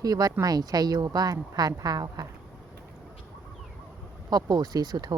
ที่วัดใหม่ชัยโยบ้านพานพร้าวค่ะ พ่อปู่ศรีสุโธ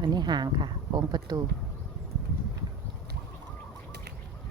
อันนี้หางค่ะองค์ประตู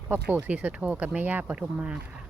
พ่อปู่ศรีสุโธกับแม่ย่าปทุมมาค่ะ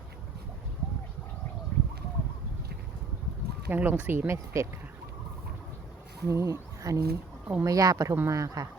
ยังลงสีไม่เสร็จค่ะ นี่อันนี้องค์แม่ย่าปทุมมาค่ะ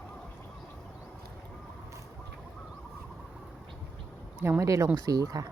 ยังไม่ได้ลงสีค่ะ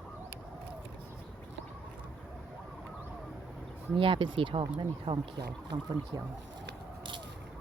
แม่ย่าเป็นสีทองแล้วนี่ทองเขียว ทองคนเขียว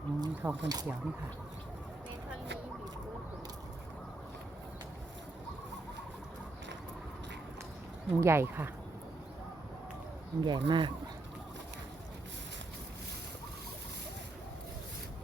อทองคนเขียวนี่ค่ะมันใหญ่ค่ะมันใหญ่มาก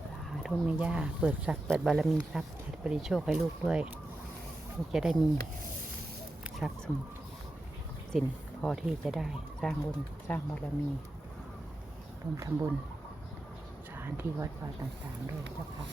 สาธุแม่ย่าเปิดทรัพย์เปิดบารมีทรัพย์บริโชคให้ลูกด้วย ลูกจะได้มี ทรัพย์สมสินพอที่จะได้สร้างบุญสร้างบารมีร่วมทำบุญสถานที่วัดวาต่างๆด้วยเจ้าค่ะ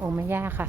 องค์แม่ย่าค่ะ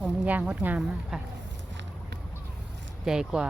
องค์แม่ย่างดงามมากค่ะ ใหญ่กว่า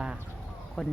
คน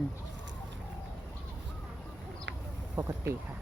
ปกติค่ะ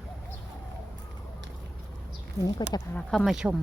ทีนี้ก็จะพาเข้ามาชม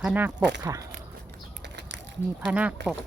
พระนาคปกค่ะ มีพระนาคปก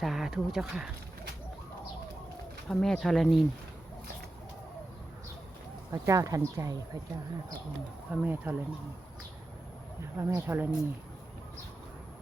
สาธุเจ้าค่ะ พระแม่ธรณีพระเจ้าทันใจพระเจ้าห้าพระองค์พระแม่ธรณีพระแม่ธรณี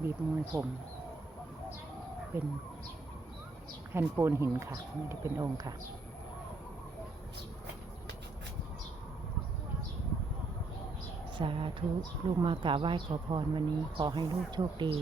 บีบมวยผม เป็นแผ่นปูนหินค่ะไม่ได้เป็นองค์ค่ะ สาธุลูกมากราบไหว้ขอพรวันนี้ขอให้ลูกโชคดี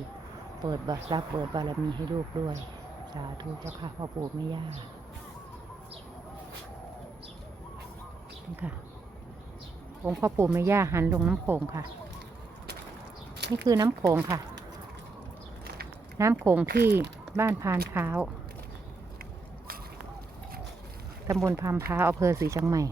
เปิดบัตรรับเปิดบารมีให้ลูกด้วย สาธุเจ้าค่ะพ่อปู่แม่ย่านี่ค่ะองค์พ่อปู่แม่ย่าหันลงน้ำโขงค่ะ นี่คือน้ำโขงค่ะ น้ำโขงที่บ้านพานพร้าตำบลพานพร้าอำเภอศรีจังใหม่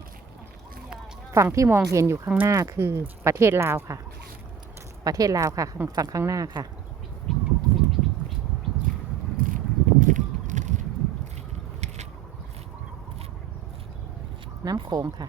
ฝั่งที่มองเห็นอยู่ข้างหน้าคือประเทศลาวค่ะ ประเทศลาวค่ะฝั่งข้างหน้าค่ะ น้ำโขงค่ะ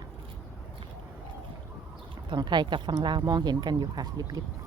ฝั่งไทยกับฝั่งลาวมองเห็นกันอยู่ค่ะริบๆ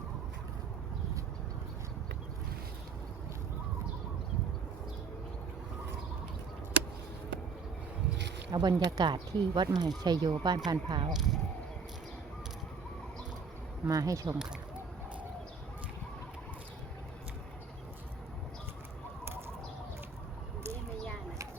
เอาบรรยากาศที่วัดใหม่ชัยโยบ้านพานพร้าว มาให้ชมค่ะ